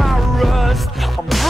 my rust. I'm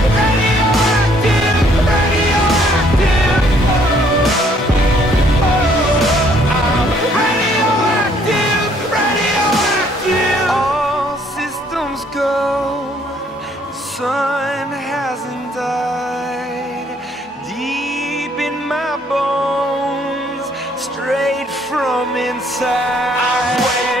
straight from inside.